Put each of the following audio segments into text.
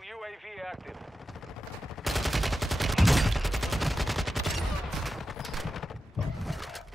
UAV active.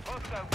Hostile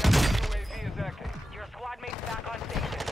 UAV is active. Your squad mate's back on station.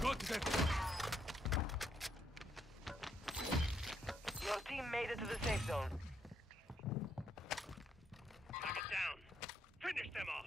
Good work. Your team made it to the safe zone. Target down. Finish them off.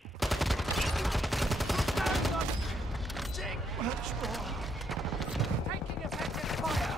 Taking effective fire.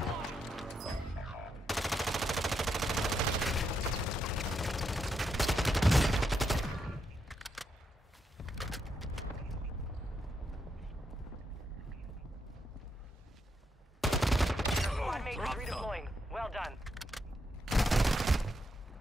Your squad mate is Drop them. redeploying. Well done.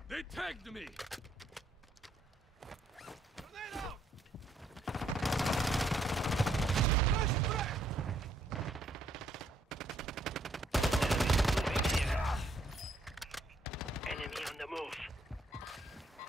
They tagged me. Enemy on the move.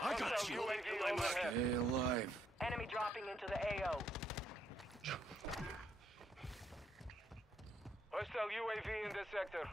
I got Hostile. UAV overhead. Enemy dropping into the AO. Hostile UAV in this sector.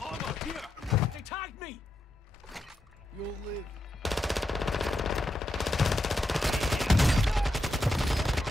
Armor here. They tagged me. You'll live.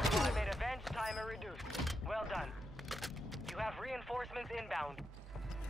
Squad event timer reduced. Well done. You have reinforcements inbound.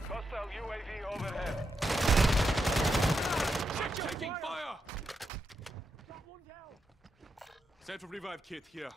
Hostile UAV overhead. Taking fire. Send for revive kit here.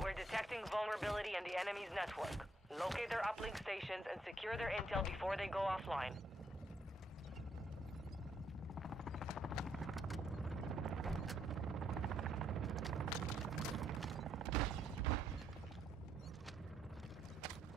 We're detecting vulnerability in the enemy's network. Locate their uplink stations and secure their intel before they go offline.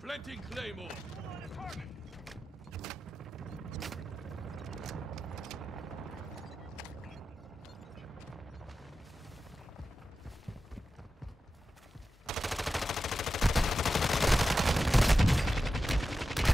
Planting claymore.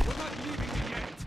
We're not leaving yet.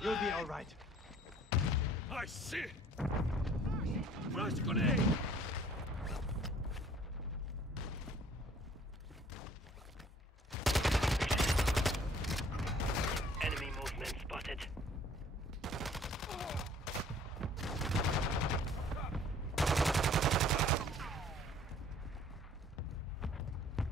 You'll be all right. I see. Flash grenade.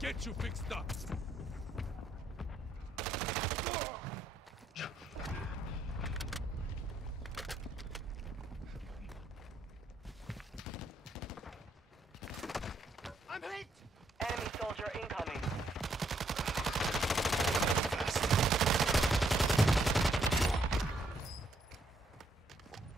Get you fixed up. I'm hit. Enemy soldier incoming.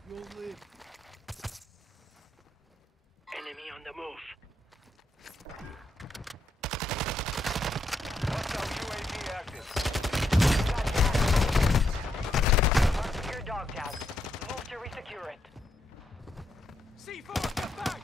You'll live. Enemy on the move. Hostile UAV active. Mark secure dog tag. Move to resecure it. C4, get back!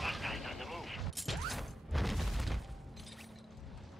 Hostiles on the move.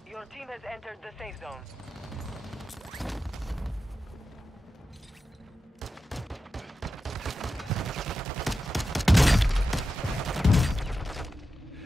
Your team has entered the safe zone.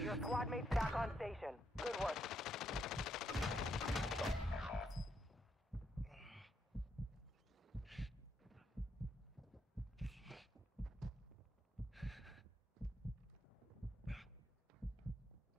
Your squad mate's back on station. Good work.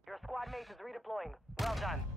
Your squad mate is redeploying. Well done.